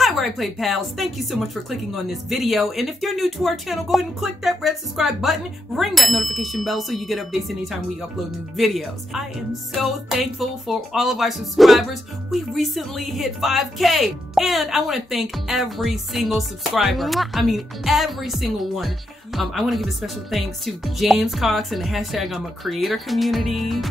Hi, I play Pals, thank you so much for clicking on this video. And if you're new to our channel, go ahead and click that red subscribe button, ring that notification bell so you get updates anytime we upload new videos. I am so thankful for all of our subscribers. We recently hit 5K. And I want to thank every single subscriber. I mean, every single one. Um, I want to give a special thanks to James Cox and the hashtag I'm a creator community.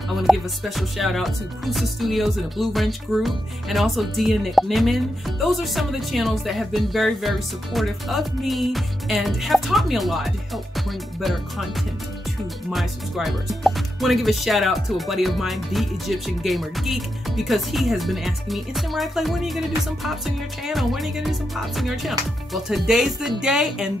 I want to give a special shout out to Pusa Studios and the Blue Wrench Group and also Dia Nick Nimmin. Those are some of the channels that have been very, very supportive of me and have taught me a lot to help bring better content to my subscribers. Want to give a shout out to a buddy of mine, the Egyptian Gamer Geek, because he has been asking me, Instant Play, when are you going to do some pops on your channel? When are you going to do some pops on your channel? Well, today's the day, and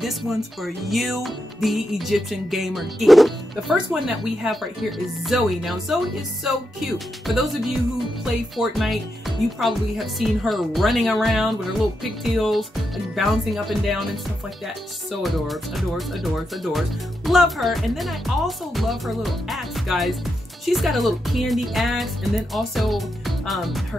this one's for you, the Egyptian Gamer Geek. The first one that we have right here is Zoey. Now, Zoey is so cute. For those of you who play Fortnite, you probably have seen her running around with her little pigtails and bouncing up and down and stuff like that. So adores, adores, adores, adores. Love her. And then I also love her little axe, guys. She's got a little candy axe and then also um, her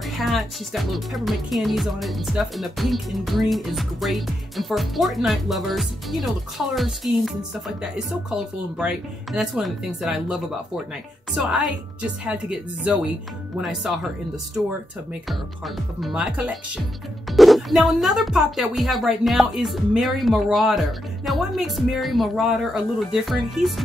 hat. She's got little peppermint candies on it and stuff. And the pink and green is great. And for Fortnite lovers, you know, the color schemes and stuff like that is so colorful and bright. And that's one of the things that I love about Fortnite. So I just had to get Zoey when I saw her in the store to make her a part of my collection. Now another pop that we have right now is Merry Marauder. Now what makes Merry Marauder a little different? He's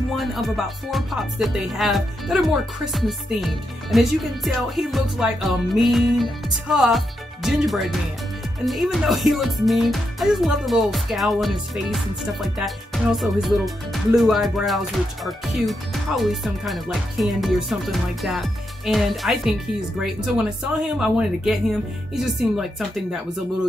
one of about four pops that they have that are more Christmas themed. And as you can tell, he looks like a mean, tough gingerbread man. And even though he looks mean, I just love the little scowl on his face and stuff like that. And also his little blue eyebrows, which are cute. Probably some kind of like candy or something like that and I think he's great. And so when I saw him, I wanted to get him. He just seemed like something that was a little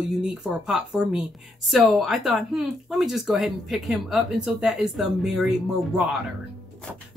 unique for a pop for me. So I thought, hmm, let me just go ahead and pick him up. And so that is the Merry Marauder.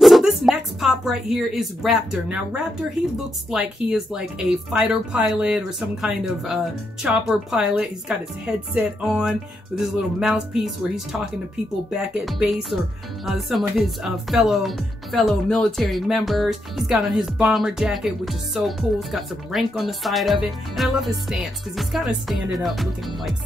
So this next pop right here is Raptor. Now Raptor, he looks like he is like a fighter pilot or some kind of uh, chopper pilot. He's got his headset on with his little mouthpiece where he's talking to people back at base or uh, some of his uh, fellow fellow military members. He's got on his bomber jacket, which is so cool. It's got some rank on the side of it. And I love his stance because he's kind of standing up looking like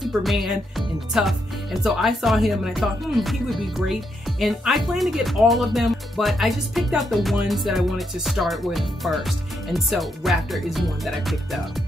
Superman and tough. And so I saw him and I thought, hmm, he would be great. And I plan to get all of them, but I just picked out the ones that I wanted to start with first. And so Raptor is one that I picked up.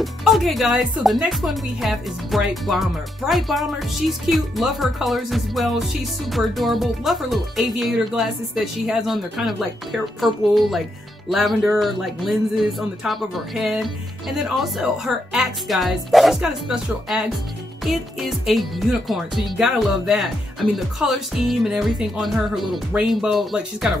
Okay guys, so the next one we have is Brite Bomber. Brite Bomber, she's cute, love her colors as well. She's super adorable. Love her little aviator glasses that she has on. They're kind of like purple, like lavender, like lenses on the top of her head. And then also her axe, guys. She's got a special axe it is a unicorn, so you gotta love that. I mean, the color scheme and everything on her, her little rainbow, like she's got a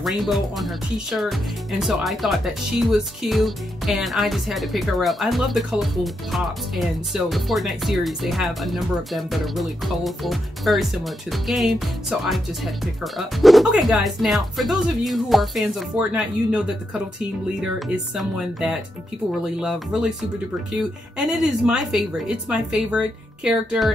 rainbow on her t-shirt. And so I thought that she was cute and I just had to pick her up. I love the colorful pops. And so the Fortnite series, they have a number of them that are really colorful, very similar to the game. So I just had to pick her up. Okay guys, now for those of you who are fans of Fortnite, you know that the Cuddle Team leader is someone that people really love, really super duper cute. And it is my favorite. It's my favorite character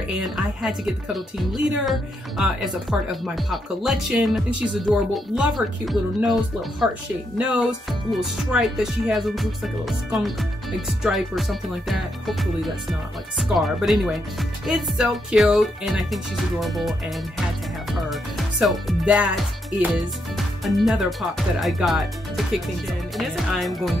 and I had to get the Cuddle Team Leader uh, as a part of my pop collection. I think she's adorable. Love her cute little nose, little heart-shaped nose, little stripe that she has, which looks like a little skunk like stripe or something like that. Hopefully that's not like scar, but anyway, it's so cute and I think she's adorable and had to have her. So that is another pop that I got to kick things in and as I'm going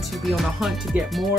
to be on the hunt to get more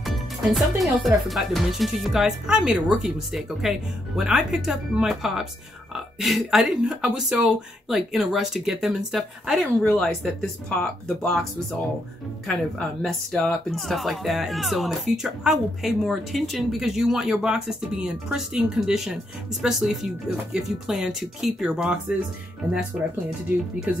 and something else that I forgot to mention to you guys, I made a rookie mistake, okay? When I picked up my pops, uh, I didn't, I was so like in a rush to get them and stuff. I didn't realize that this pop, the box was all kind of uh, messed up and stuff like that. And so in the future, I will pay more attention because you want your boxes to be in pristine condition, especially if you, if, if you plan to keep your boxes. And that's what I plan to do because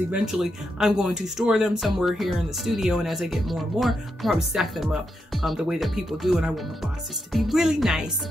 eventually I'm going to store them somewhere here in the studio. And as I get more and more, I'll probably stack them up um, the way that people do. And I want my boxes to be really nice.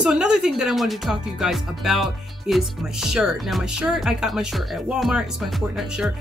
So another thing that I wanted to talk to you guys about is my shirt. Now my shirt, I got my shirt at Walmart. It's my Fortnite shirt.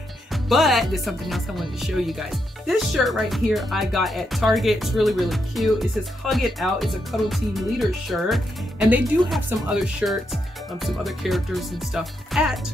But there's something else I wanted to show you guys. This shirt right here I got at Target. It's really, really cute. It says Hug It Out. It's a Cuddle Team Leader shirt. And they do have some other shirts, um, some other characters and stuff at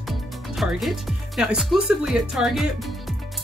Target. Now exclusively at Target,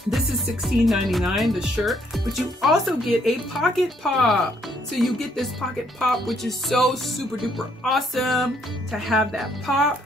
this is $16.99, the shirt, but you also get a pocket pop. So you get this pocket pop, which is so super duper awesome to have that pop.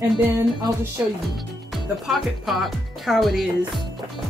And then I'll just show you the pocket pop, how it is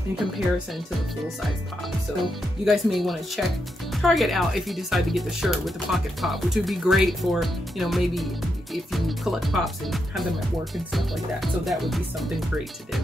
in comparison to the full size pop. So you guys may want to check Target out if you decide to get the shirt with the pocket pop, which would be great for, you know, maybe if you collect pops and have them at work and stuff like that. So that would be something great to do.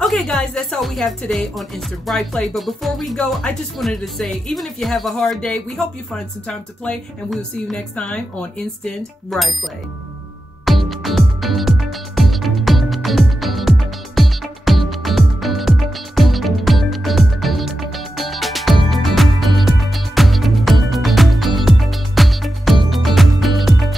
Okay guys, that's all we have today on Instant Ry Play. But before we go, I just wanted to say, even if you have a hard day, we hope you find some time to play and we'll see you next time on Instant Ry Play.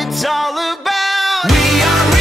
It's all about. We are